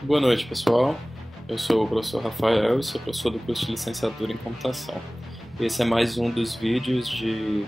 Boa noite, pessoal. Eu sou o professor Rafael e sou professor do curso de licenciatura em computação. Esse é mais um dos vídeos de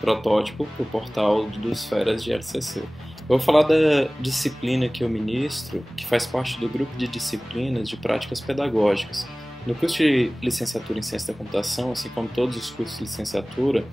protótipo para o portal dos Feras de LCC. Eu vou falar da disciplina que eu ministro, que faz parte do grupo de disciplinas de práticas pedagógicas. No curso de licenciatura em ciência da computação, assim como todos os cursos de licenciatura,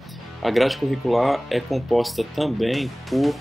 a grade curricular é composta também por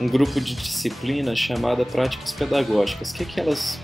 um grupo de disciplinas chamada práticas pedagógicas. O que, é que elas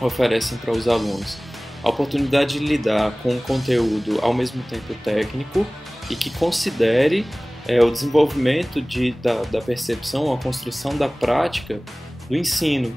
oferecem para os alunos? A oportunidade de lidar com um conteúdo ao mesmo tempo técnico e que considere é, o desenvolvimento de, da, da percepção, a construção da prática do ensino,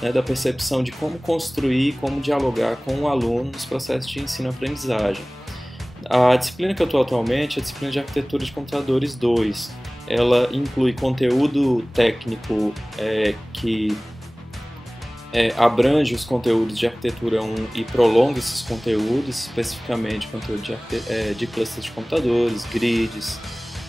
né, da percepção de como construir, como dialogar com o aluno nos processos de ensino-aprendizagem. A disciplina que eu estou atualmente é a disciplina de Arquitetura de Computadores 2, ela inclui conteúdo técnico é, que é, abrange os conteúdos de arquitetura 1 e prolonga esses conteúdos, especificamente conteúdo de, é, de clusters de computadores, grids,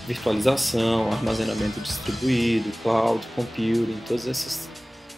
virtualização, armazenamento distribuído, cloud computing, todos esses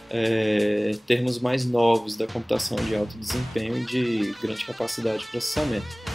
é, termos mais novos da computação de alto desempenho e de grande capacidade de processamento.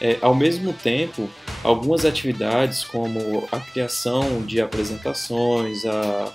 É, ao mesmo tempo, algumas atividades como a criação de apresentações, a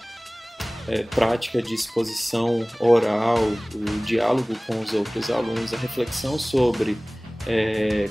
é, prática de exposição oral, o diálogo com os outros alunos, a reflexão sobre é,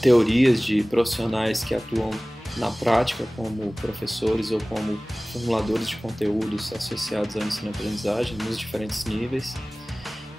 teorias de profissionais que atuam na prática como professores ou como formuladores de conteúdos associados ao ensino-aprendizagem nos diferentes níveis.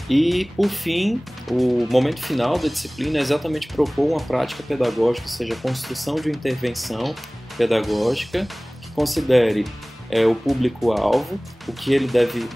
E, por fim, o momento final da disciplina é exatamente propor uma prática pedagógica, ou seja, a construção de uma intervenção pedagógica que considere é, o público-alvo, o que ele deve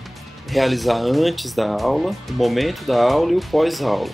realizar antes da aula, o momento da aula e o pós-aula.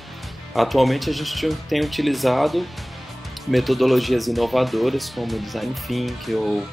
Atualmente a gente tem utilizado metodologias inovadoras como o Design Think ou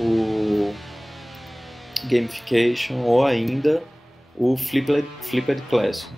o Gamification ou ainda o Flipped, Flipped Classroom.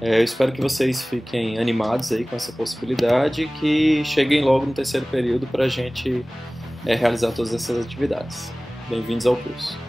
É, eu espero que vocês fiquem animados aí com essa possibilidade e que cheguem logo no terceiro período para a gente é, realizar todas essas atividades. Bem-vindos ao curso.